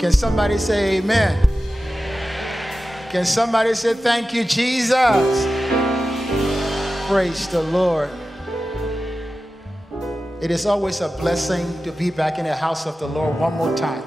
Can somebody say amen? Can somebody say thank you, Jesus? Praise the Lord. It is always a blessing to be back in the house of the Lord one more time.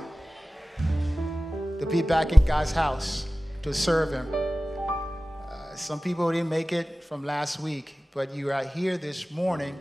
To be back in God's house to serve Him. Uh, some people didn't make it from last week, but you are here this morning.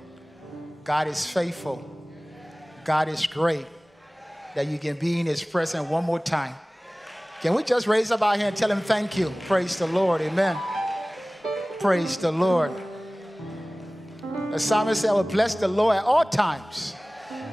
God is faithful. God is great. That you can be in His presence one more time. Can we just raise up our hand and tell Him thank you? Praise the Lord. Amen. Praise the Lord. The psalmist said, I will bless the Lord at all times.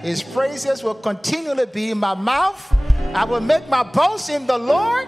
His praises will continually be in my mouth. I will make my boast in the Lord.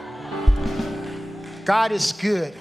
God is good.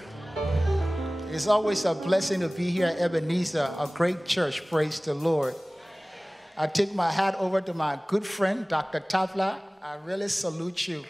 It's always a blessing to be here at Ebenezer, a great church. Praise the Lord. I take my hat over to my good friend, Dr. Tabla. I really salute you.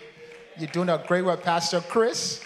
You're doing a great work, Pastor Chris.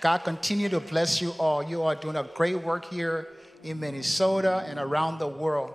God continue to bless you all. You are doing a great work here in Minnesota and around the world.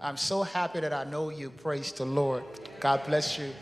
I'm so happy that I know you. Praise the Lord. God bless you.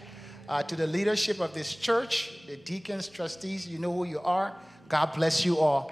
Uh, to the leadership of this church, the deacons, trustees, you know who you are. God bless you all.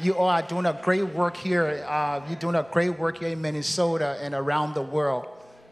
You all are doing a great work here. Uh, you're doing a great work here in Minnesota and around the world.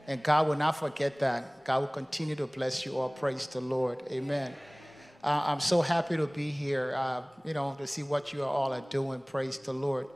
And God will not forget that. God will continue to bless you all. Praise the Lord. Amen. Uh, I'm so happy to be here, uh, you know, to see what you all are doing. Praise the Lord.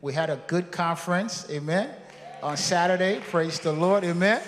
We had a good conference, amen, on Saturday. Praise the Lord, amen.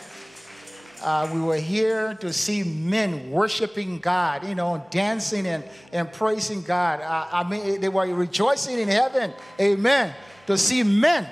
Uh, we were here to see men worshiping God, you know, dancing and, and praising God. Uh, I mean, they were rejoicing in heaven, amen, to see men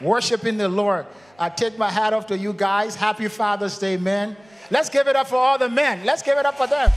worshiping the Lord. I take my hat off to you guys. Happy Father's Day, men. Let's give it up for all the men. Let's give it up for them.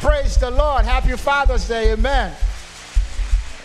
Praise the Lord. Happy Father's Day, amen.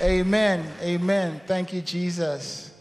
Amen. Amen. Thank you, Jesus.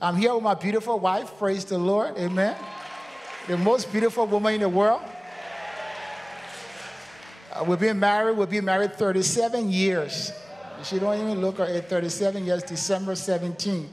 I'm here with my beautiful wife. Praise the Lord. Amen. The most beautiful woman in the world. Uh, we've been married. We've been married 37 years. She don't even look her age. 37 years, December 17.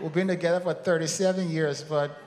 We've been together for 37 years, but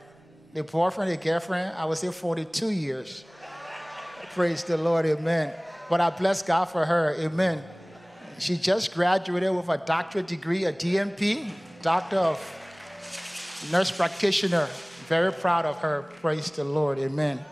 the boyfriend, the girlfriend, I would say 42 years. Praise the Lord. Amen. But I bless God for her. Amen. She just graduated with a doctorate degree, a DNP, Doctor of Nurse Practitioner. Very proud of her. Praise the Lord. Amen.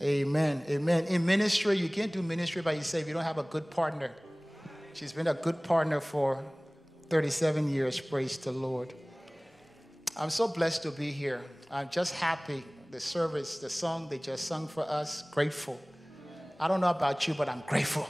Amen. Amen. In ministry, you can't do ministry by yourself you don't have a good partner. She's been a good partner for 37 years. Praise the Lord. I'm so blessed to be here. I'm just happy. The service, the song they just sung for us, grateful. I don't know about you, but I'm grateful.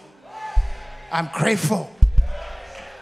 I'm grateful.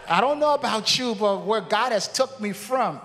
I don't know about you, but where God has took me from,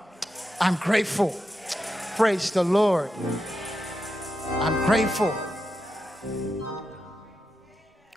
I'm grateful. Praise the Lord. I'm grateful.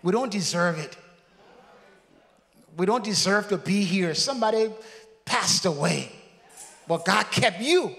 We don't deserve it. We don't deserve to be here. Somebody passed away, but God kept you.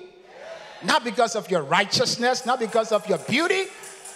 Not because of your righteousness, not because of your beauty,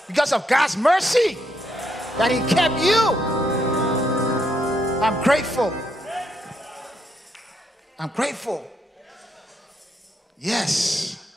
because of God's mercy that He kept you. I'm grateful. I'm grateful. Yes.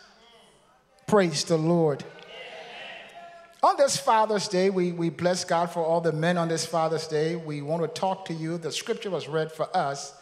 Praise the Lord. On this Father's Day, we, we bless God for all the men on this Father's Day. We want to talk to you. The scripture was read for us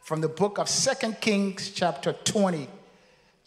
from the book of Second Kings, chapter 20.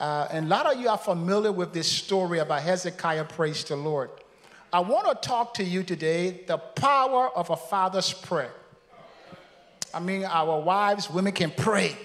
Uh, and a lot of you are familiar with this story about Hezekiah. Praise the Lord. I want to talk to you today the power of a father's prayer. I mean, our wives, women can pray.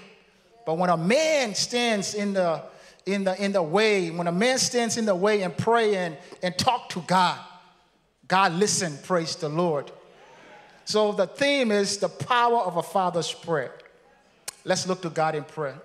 But when a man stands in the in the in the way, when a man stands in the way and pray and, and talk to God, God listen, praise the Lord. So the theme is the power of a father's prayer. Let's look to God in prayer.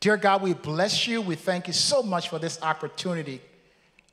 Dear God, we bless you. We thank you so much for this opportunity.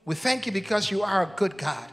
We thank you because you are a good God.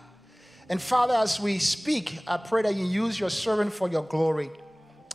And Father, as we speak, I pray that you use your servant for your glory.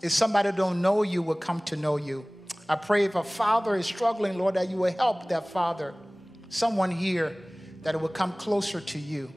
If somebody don't know you, will come to know you. I pray if a father is struggling, Lord, that you will help that father, someone here, that it will come closer to you.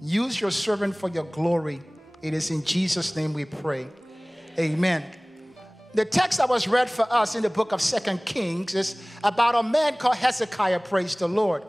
Use your servant for your glory. It is in Jesus' name we pray. Amen. The text that was read for us in the book of Second Kings is about a man called Hezekiah, praise the Lord.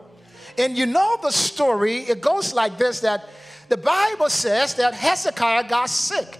And you know the story, it goes like this that the Bible says that Hezekiah got sick.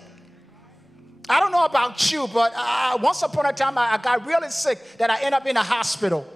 I don't know about you, but uh, once upon a time I, I got really sick that I ended up in a hospital.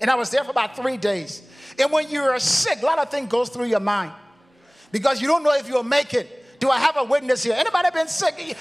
And I was there for about three days. And when you're sick, a lot of things goes through your mind because you don't know if you'll make it. Do I have a witness here? Anybody been sick?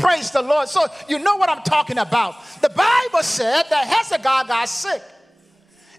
Praise the Lord. So you know what I'm talking about. The Bible said that Hezekiah got sick.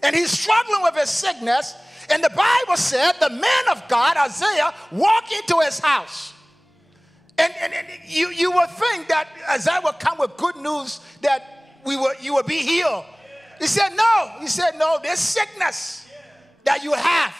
And he's struggling with his sickness. And the Bible said the man of God, Isaiah, walked into his house. And, and, and you, you would think that Isaiah would come with good news that we would, you would be healed. He said, No. He said, No, this sickness that you have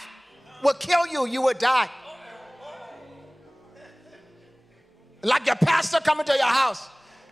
will kill you. You will die. Like your pastor coming to your house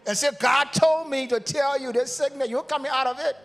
and said, God told me to tell you this sickness, you're coming out of it,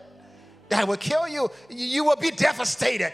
that will kill you. You will be devastated.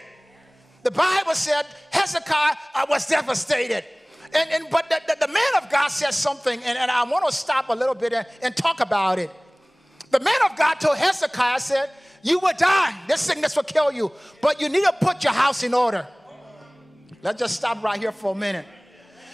The Bible said Hezekiah uh, was devastated. And, and but the, the, the, man of God says something, and, and I want to stop a little bit and, and talk about it. The man of God told Hezekiah, said, You will die. This sickness will kill you, but you need to put your house in order. Let's just stop right here for a minute.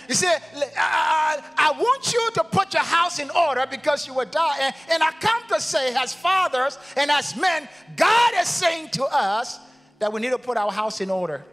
He said, I, I, want you to put your house in order because you will die. And, and I come to say, as fathers and as men, God is saying to us that we need to put our house in order.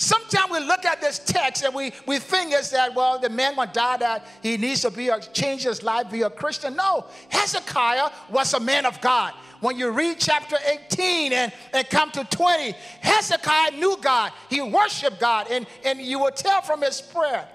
Sometimes we look at this text and we, we think is that, well, the man will die that he needs to be a, change his life, be a Christian. No, Hezekiah was a man of God. When you read chapter 18 and, and come to 20, Hezekiah knew God. He worshiped God, and, and you will tell from his prayer.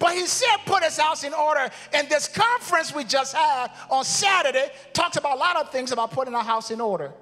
But he said, put his house in order. And this conference we just had on Saturday talks about a lot of things about putting a house in order.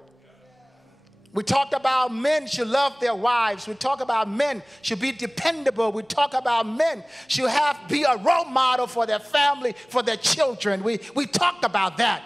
We talked about men should love their wives. We talk about men should be dependable. We talk about men should have be a role model for their family, for their children. We, we talked about that.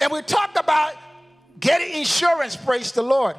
And we talked about getting insurance, praise the Lord.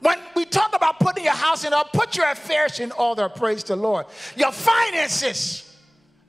When we talk about putting your house in order, put your affairs in order, praise the Lord. Your finances.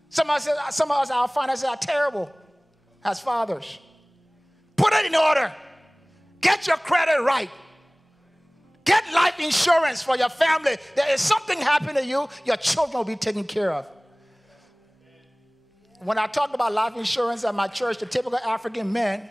Some of us, some of us our finances are terrible as fathers. Put it in order. Get your credit right. Get life insurance for your family. There is something happening to you, your children will be taken care of. When I talk about life insurance at my church, the typical African man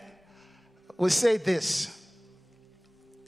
would say this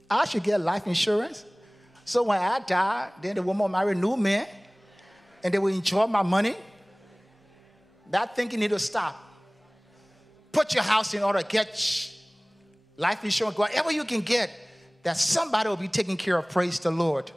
I should get life insurance. So when I die, then the woman will marry a new man and they will enjoy my money. That thinking need to stop. Put your house in order, get life insurance, whatever you can get, that somebody will be taking care of. Praise the Lord.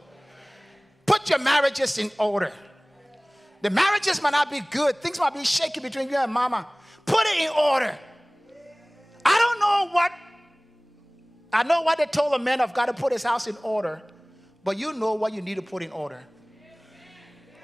Put your marriages in order. The marriages might not be good, things might be shaky between you and mama. Put it in order. I don't know what, I know what they told a man of God to put his house in order, but you know what you need to put in order.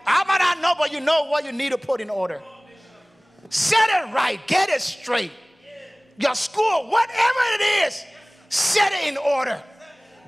I might not know, but you know what you need to put in order. Set it right, get it straight your school, whatever it is, set it in order.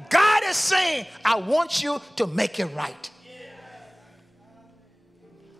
God is saying, I want you to make it right.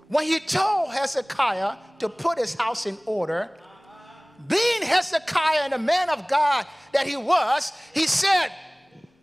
When he told Hezekiah to put his house in order, being Hezekiah and the man of God that he was, he said,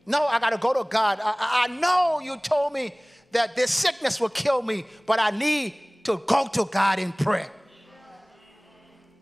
No, I got to go to God. I, I know you told me that this sickness will kill me, but I need to go to God in prayer.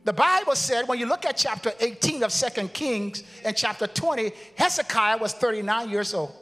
The Bible said, when you look at chapter 18 of Second Kings and chapter 20, Hezekiah was 39 years old.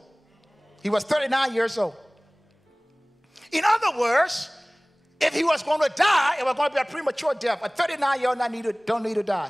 He was 39 years old. In other words, if he was going to die, it was going to be a premature death. A 39 year old don't need to, don't need to die.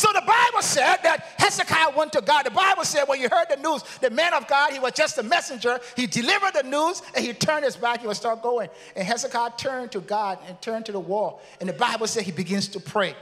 So the Bible said that Hezekiah went to God. The Bible said when you heard the news, the man of God, he was just a messenger. He delivered the news and he turned his back He would start going. And Hezekiah turned to God and turned to the wall. And the Bible said he begins to pray.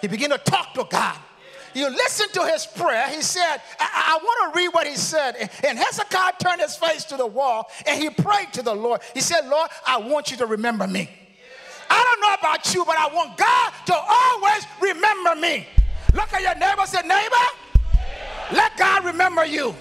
He began to talk to God. You listen to his prayer. He said, I, I want to read what he said. And Hezekiah turned his face to the wall and he prayed to the Lord. He said, Lord, I want you to remember me. I don't know about you, but I want God to always remember me. Look at your neighbor say, neighbor, let God remember you.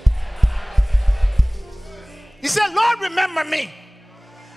He said, Lord, remember me.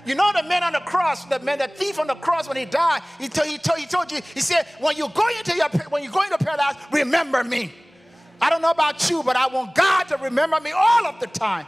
You know the man on the cross, the man, the thief on the cross when he died, he told, he told, he told you, he said, when you go into your when you go into paradise, remember me. I don't know about you, but I want God to remember me all of the time.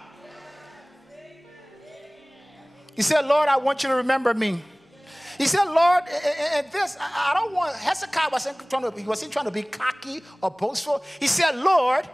He said, Lord, I want you to remember me. He said, Lord, and this, I don't want, Hezekiah wasn't trying to, he wasn't trying to be cocky or boastful. He said, Lord,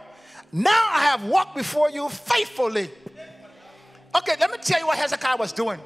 now I have walked before you faithfully. Okay, let me tell you what Hezekiah was doing.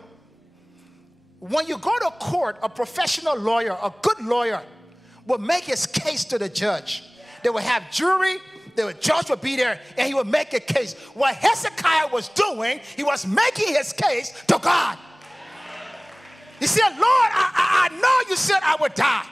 When you go to court, a professional lawyer, a good lawyer, will make his case to the judge. They will have jury, the judge would be there, and he would make a case. What Hezekiah was doing, he was making his case to God. He said, Lord, I, I, I know you said I would die,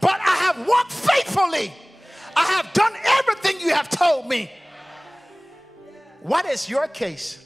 but I have walked faithfully. I have done everything you have told me. What is your case?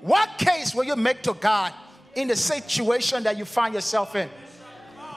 What case will you make to God in the situation that you find yourself in?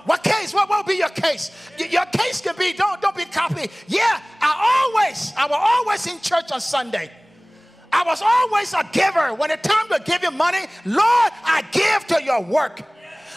What case? What will be your case? Your case can be don't don't be copy. Yeah, I always I was always in church on Sunday. I was always a giver. When it's time to give you money, Lord, I give to your work.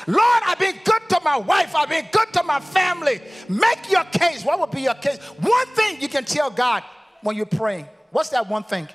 Lord, I've been good to my wife. I've been good to my family. Make your case. What would be your case? One thing you can tell God when you're praying. What's that one thing?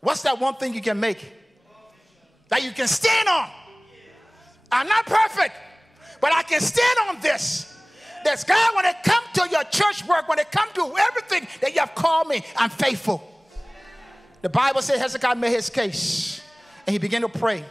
What's that one thing you can make that you can stand on? I'm not perfect, but I can stand on this. That's God, when it comes to your church work, when it comes to everything that you have called me, I'm faithful. The Bible says Hezekiah made his case and he began to pray.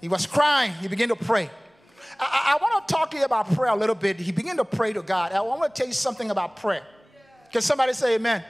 He was crying, he began to pray. I, I, want to talk to you about prayer a little bit. He began to pray to God. I want to tell you something about prayer. Can somebody say amen?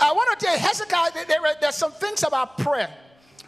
I want to tell you, Hezekiah, there, there's some things about prayer.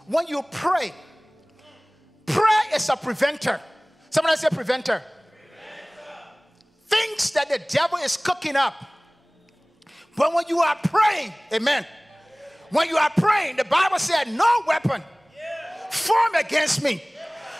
When you pray, prayer is a preventer. Somebody say preventer. preventer. Things that the devil is cooking up. But when you are praying, amen. When you are praying, the Bible said, No weapon formed against me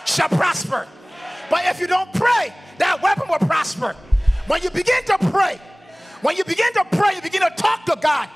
shall prosper. But if you don't pray, that weapon will prosper. When you begin to pray, when you begin to pray, you begin to talk to God,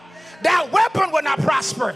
that weapon will not prosper.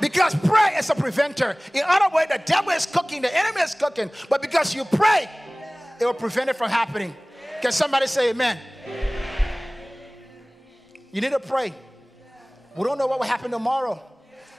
Because prayer is a preventer. In other words, the devil is cooking, the enemy is cooking, but because you pray, it will prevent it from happening. Can somebody say amen? You need to pray. We don't know what will happen tomorrow,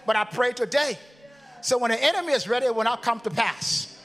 but I pray today. So when the enemy is ready, it will not come to pass.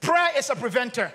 Prayer is a preventer.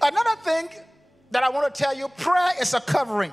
Another thing that I want to tell you prayer is a covering.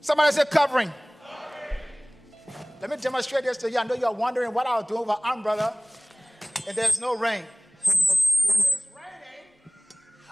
Somebody say covering. Let me demonstrate this to you. I know you're wondering what I was doing with an umbrella and there's no rain.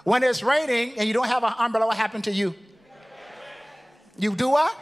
When it's raining and you don't have an umbrella, what happened to you? You do what?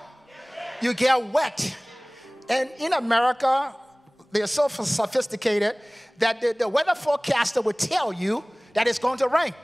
You get wet. And in America, they're so sophisticated that the, the weather forecaster will tell you that it's going to rain.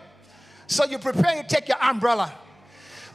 So you prepare, you take your umbrella.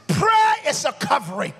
Prayer is a covering.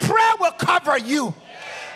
Prayer will cover you.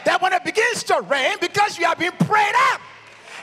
That when it begins to rain, because you have been prayed up,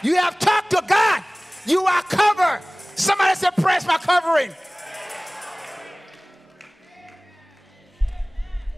you have talked to God, you are covered. Somebody said, Prayer is my covering.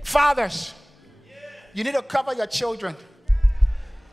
Fathers, you need to cover your children,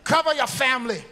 cover your family.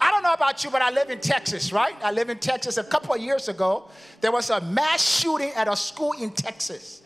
I don't know about you, but I live in Texas, right? I live in Texas. A couple of years ago, there was a mass shooting at a school in Texas.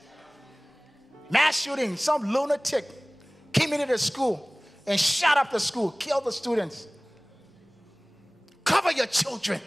Mass shooting, some lunatic came into the school and shot up the school, killed the students. Cover your children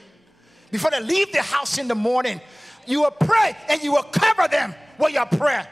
before they leave the house in the morning. You will pray and you will cover them with your prayer.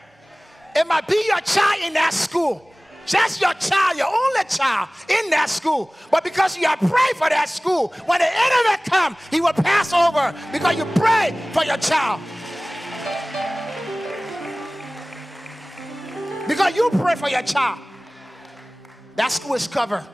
It might be your child in that school. That's your child, your only child in that school. But because you have prayed for that school, when the enemy come, he will pass over because you pray for your child. Because you pray for your child. That school is covered.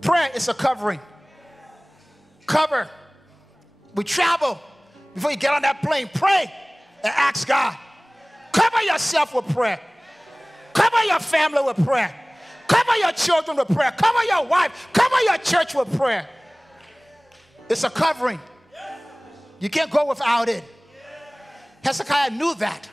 Prayer is a covering. Cover. We travel before you get on that plane. Pray and ask God. Cover yourself with prayer. Cover your family with prayer. Cover your children with prayer. Cover your wife. Cover your church with prayer. It's a covering. You can't go without it. Hezekiah knew that.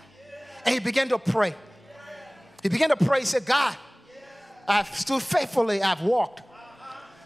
And he began to pray. He began to pray. He said, God, I've stood faithfully, I've walked.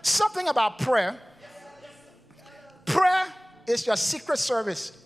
Something about prayer. Prayer is your secret service.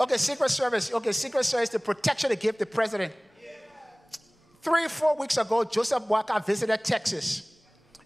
Okay, secret service. Okay, secret service, the protection they give the president. Three or four weeks ago, Joseph Walker visited Texas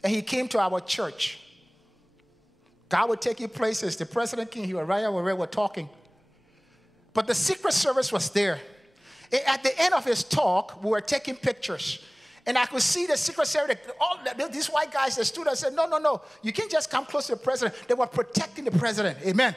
and he came to our church. God would take you places. The president king, he was right where we're talking. But the Secret Service was there. At the end of his talk, we were taking pictures. And I could see the Secret Service, all these white guys that stood and said, No, no, no, you can't just come close to the president. They were protecting the president. Amen.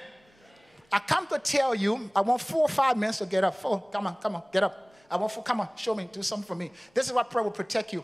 I come to tell you, I want four or five minutes to get up. Four, come on, come on, get up. I want for, come on, show me, do something for me. This is why prayer will protect you.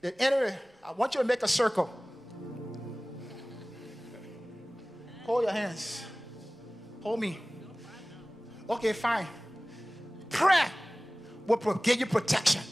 The I want you to make a circle. Hold your hands. Hold me. Okay, fine. Prayer will give you protection.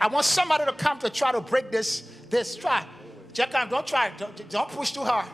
I want somebody to come to try to break this. This try. Check out. Don't try. Don't, don't push too hard.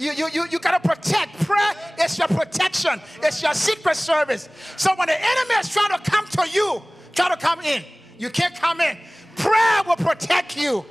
You, you, you, you got to protect. Prayer is your protection. It's your secret service. So when the enemy is trying to come to you, try to come in. You can't come in. Prayer will protect you.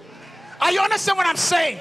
Are you understand what I'm saying?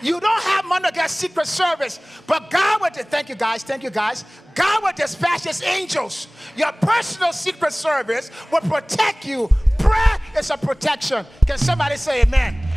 You don't have money to get secret service, but God would, thank you guys, thank you guys. God will dispatch his angels. Your personal secret service will protect you. Prayer is a protection. Can somebody say amen?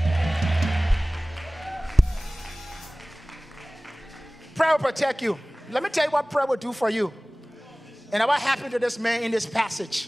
Prayer will protect you. Let me tell you what prayer will do for you. And what happened to this man in this passage.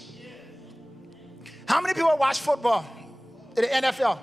How many people watch football in the NFL?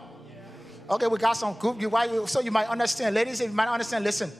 Okay, we got some group. You, why? so you might understand. Ladies, you might understand, listen.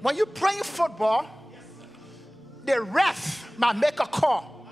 When you play football, the ref might make a call,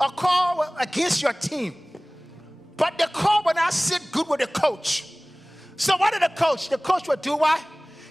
a call against your team. But the call will not sit good with the coach. So what did the coach? The coach would do what?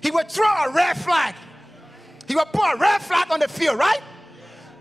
He would throw a red flag. He would put a red flag on the field, right?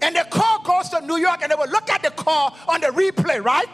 And the call goes to New York and they will look at the call on the replay, right?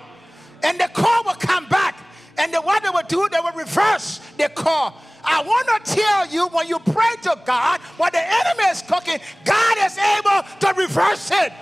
And the call will come back and then what they will do, they will reverse the call. I want to tell you when you pray to God, what the enemy is cooking, God is able to reverse it.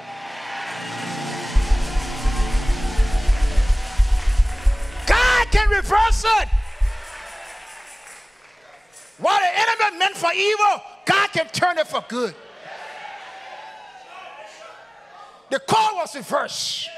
God can reverse it. What the enemy meant for evil, God can turn it for good. The call was reversed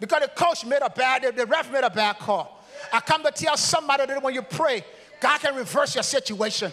because the coach made a bad, the ref made a bad call. I come to tell somebody that when you pray, God can reverse your situation.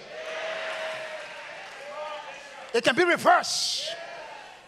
It can be reversed.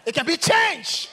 It can be changed.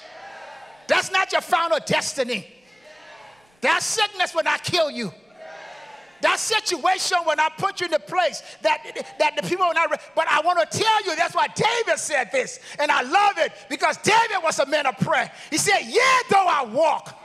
That's not your final destiny. That sickness will not kill you. That situation will not put you in the place that, that the people will not. But I want to tell you, that's why David said this. And I love it because David was a man of prayer. He said, Yeah, though I walk,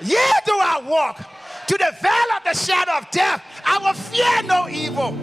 yeah, though I walk to the valley of the shadow of death, I will fear no evil.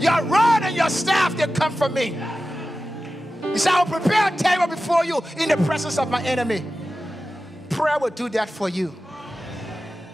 Your rod and your staff, they come from me. He said, I will prepare a table before you in the presence of my enemy. Prayer will do that for you.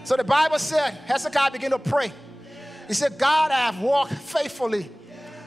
So the Bible said, Hezekiah began to pray. He said, God, I have walked faithfully.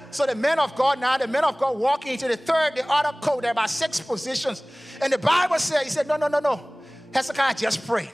So the men of God now, the men of God walking into the third, the other coat, there are about six positions. And the Bible said, he said, no, no, no, no. Hezekiah, just pray.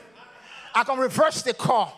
Going to reverse the call.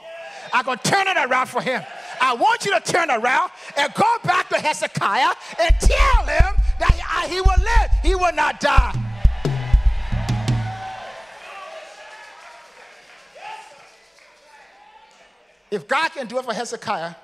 Going to turn it around for him. I want you to turn around and go back to Hezekiah and tell him that he will live, he will not die. If God can do it for Hezekiah,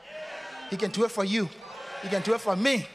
he can do it for you. He can do it for me.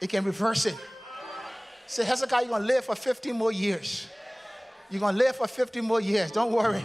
He can reverse it. Say, Hezekiah, you're going to live for 50 more years. You're going to live for 50 more years. Don't worry.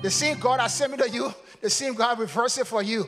The same God I sent me to you, the same God reverse it for you.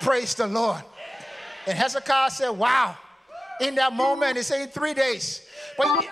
Praise the Lord. And Hezekiah said, Wow. In that moment, he said, In three days. But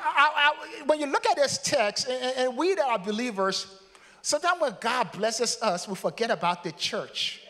when you look at this text, and, and we that are believers, sometimes when God blesses us, we forget about the church.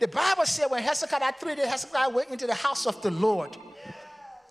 The Bible said when Hezekiah, that three days, Hezekiah went into the house of the Lord.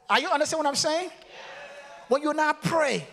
Are you understand what I'm saying? When you not pray,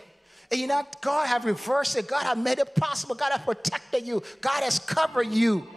and you not God have reversed it. God have made it possible. God have protected you. God has covered you.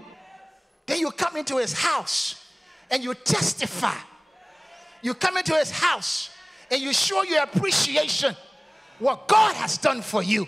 Then you come into his house and you testify. You come into his house and you show your appreciation what God has done for you.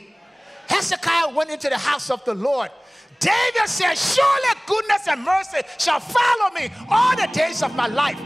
Hezekiah went into the house of the Lord. David said, Surely goodness and mercy shall follow me all the days of my life.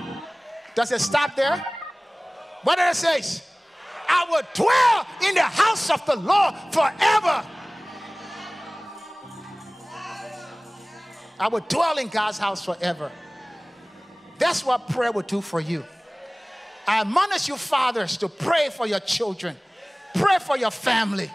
Does it stop there? What did it say? I will dwell in the house of the Lord forever. I will dwell in God's house forever. That's what prayer will do for you. I admonish you, fathers, to pray for your children, pray for your family,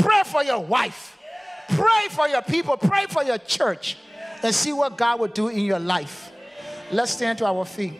pray for your wife, pray for your people, pray for your church, and see what God will do in your life. Let's stand to our feet.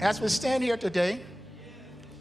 As we stand here today,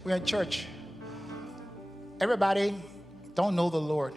we're in church. Everybody don't know the Lord.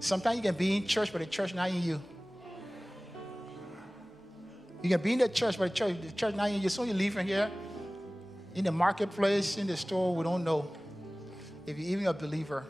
Sometimes you can be in church, but the church not in you. You can be in the church, but the church, the church not in you. So you here, in the marketplace, in the store, we don't know if you're even a believer.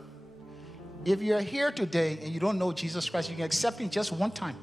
If you're here today and you don't know Jesus Christ, you can accept Him just one time.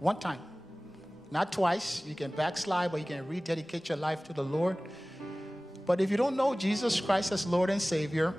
One time. Not twice. You can backslide, but you can rededicate your life to the Lord. But if you don't know Jesus Christ as Lord and Savior,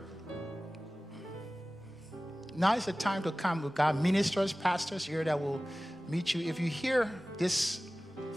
now is the time to come. We've got ministers, pastors here that will meet you. If you hear this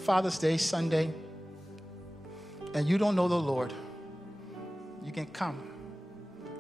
Father's Day Sunday and you don't know the Lord, you can come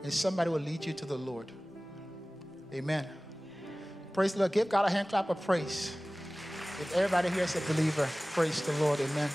and somebody will lead you to the Lord. Amen. Praise the Lord. Give God a hand clap of praise. If everybody here is a believer, praise the Lord. Amen.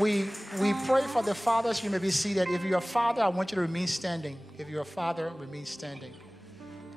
We, we pray for the fathers. You may be seated. If you're a father, I want you to remain standing. If you're a father, remain standing.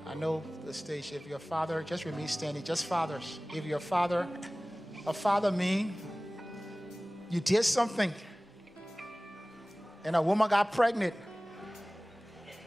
I know the stage. If you're a father, just remain standing. Just fathers. If you're a father, a father mean you did something and a woman got pregnant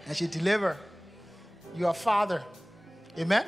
and she delivered. You're father. Amen?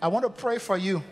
I want to pray for you.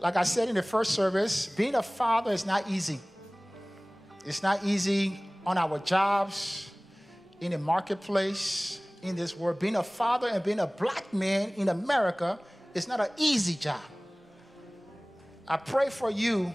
Like I said in the first service, being a father is not easy. It's not easy on our jobs, in the marketplace, in this world. Being a father and being a black man in America is not an easy job. I pray for you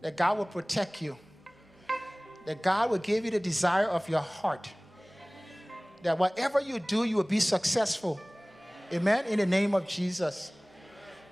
that God will protect you, that God will give you the desire of your heart, that whatever you do, you will be successful. Amen. In the name of Jesus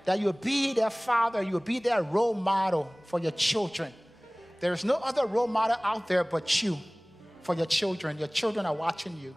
that you'll be their father, you'll be their role model for your children. There is no other role model out there but you for your children. Your children are watching you,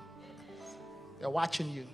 they're watching you.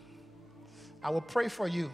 I will pray for you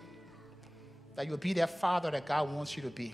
that you'll be their father that God wants you to be.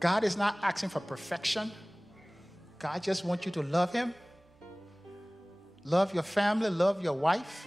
God is not asking for perfection. God just wants you to love Him, love your family, love your wife,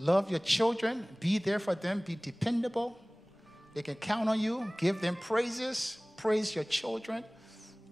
Love your children. Be there for them. Be dependable. They can count on you. Give them praises. Praise your children.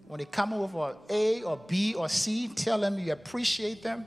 When they come over A or B or C, tell them you appreciate them.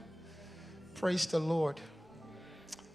Praise the Lord.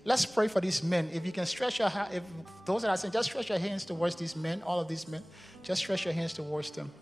Let's pray for these men. If you can stretch your if those that are saying, just stretch your hands towards these men, all of these men, just stretch your hands towards them.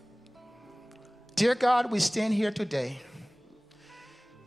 Dear God, we stand here today.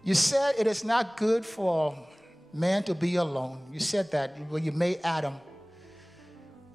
You said it is not good for man to be alone. You said that when you made Adam.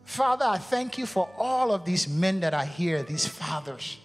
Father, I thank you for all of these men that are here, these fathers.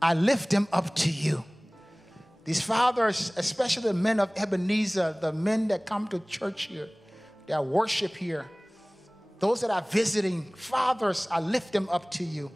I lift them up to you. These fathers, especially the men of Ebenezer, the men that come to church here, that worship here, those that are visiting, fathers, I lift them up to you.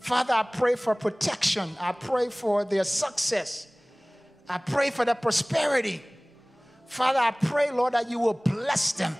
Father, I pray for protection. I pray for their success. I pray for their prosperity. Father, I pray, Lord, that you will bless them.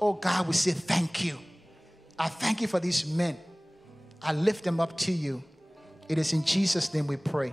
Oh God, we say thank you. I thank you for these men. I lift them up to you. It is in Jesus' name we pray.